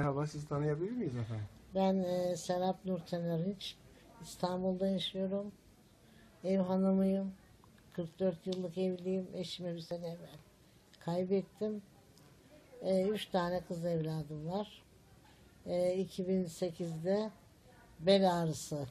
Merhaba, sizi tanıyabilir miyiz efendim? Ben e, Serap Nurten Arınç. İstanbul'da yaşıyorum. Ev hanımıyım. 44 yıllık evliyim. Eşimi bir sene evvel kaybettim. E, üç tane kız evladım var. E, 2008'de bel ağrısı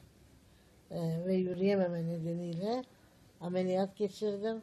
e, ve yürüyememe nedeniyle ameliyat geçirdim.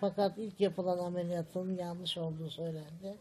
Fakat ilk yapılan ameliyatın yanlış olduğu söylendi.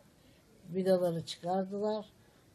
Vidaları çıkardılar.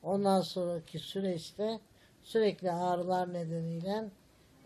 Ondan sonraki süreçte sürekli ağrılar nedeniyle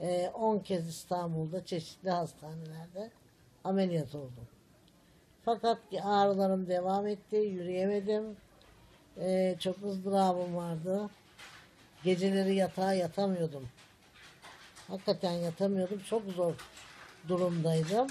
e, 10 kez İstanbul'da çeşitli hastanelerde ameliyat oldum. Fakat ağrılarım devam etti, yürüyemedim. E, çok ızdırabım vardı. Geceleri yatağa yatamıyordum. Hakikaten yatamıyordum. Çok zor durumdaydım.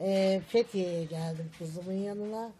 E, Fethiye'ye geldim kızımın yanına.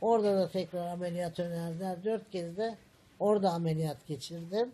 Orada da tekrar ameliyat önerdiler. Dört kez de orada ameliyat geçirdim.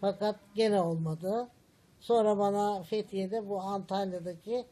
Fakat gene olmadı. Sonra bana Fethiye'de bu Antalya'daki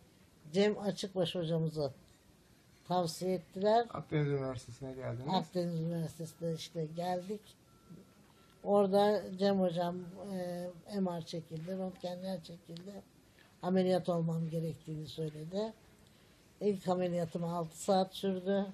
Cem Açıkbaş hocamızı tavsiye ettiler. Akdeniz Üniversitesi'ne geldiniz. Akdeniz Üniversitesi'ne işte geldik. Orada Cem hocam e, MR çekildi, röntgenler çekildi. Ameliyat olmam gerektiğini söyledi. İlk ameliyatım 6 saat sürdü.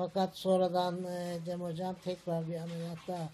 Fakat sonradan e, Cem hocam tekrar bir ameliyat daha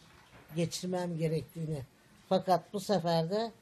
geçirmem gerektiğini. Fakat bu sefer de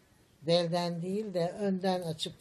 belden değil de önden açıp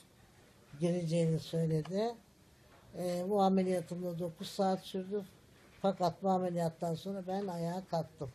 gireceğini söyledi. E, bu ameliyatım da 9 saat sürdü. Fakat bu ameliyattan sonra ben ayağa kalktım.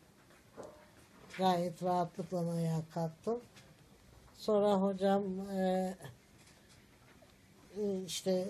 Gayet rahatlıkla ayağa kalktım. Sonra hocam e, e, işte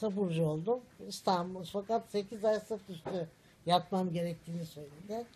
taburcu oldum. İstanbul fakat 8 ay sırt üstü yatmam gerektiğini söyledi.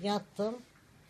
Yattım.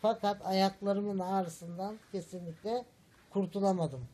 Fakat ayaklarımın ağrısından kesinlikle kurtulamadım.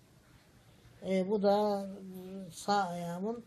E, bu da sağ ayağımın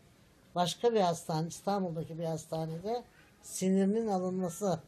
başka bir hastane, İstanbul'daki bir hastanede sinirinin alınması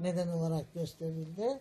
neden olarak gösterildi.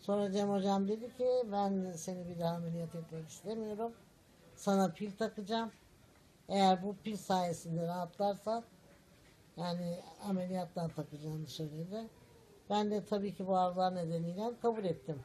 Sonra Cem Hocam dedi ki ben seni bir daha ameliyat etmek istemiyorum. Sana pil takacağım. Eğer bu pil sayesinde rahatlarsan yani ameliyattan takacağını söyledi. Ben de tabii ki bu ağrılar nedeniyle kabul ettim.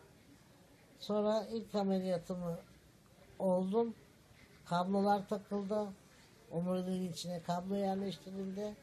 Sonra ilk ameliyatımı oldum. Kablolar takıldı. Omuriliğin içine kablo yerleştirildi.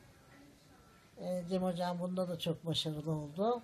E, Cem Hocam bunda da çok başarılı oldu.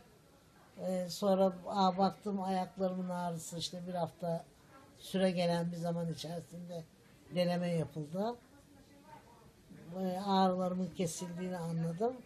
E, sonra aa, baktım ayaklarımın ağrısı işte bir hafta süre gelen bir zaman içerisinde deneme yapıldı. E, ağrılarımın kesildiğini anladım.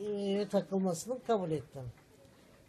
Ve takılmasını kabul ettim.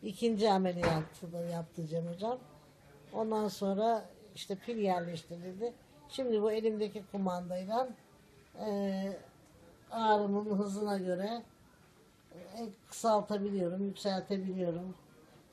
İkinci ameliyatı da yaptı Cem Hocam. Ondan sonra işte pil yerleştirildi. Şimdi bu elimdeki kumandayla e, ağrımın hızına göre e, kısaltabiliyorum, yükseltebiliyorum.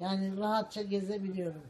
Yani rahatça gezebiliyorum.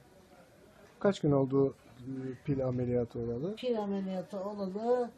Kaç gün oldu e, pil ameliyatı olalı? Pil ameliyatı olalı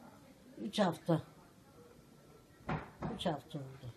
3 hafta. 3 hafta oldu.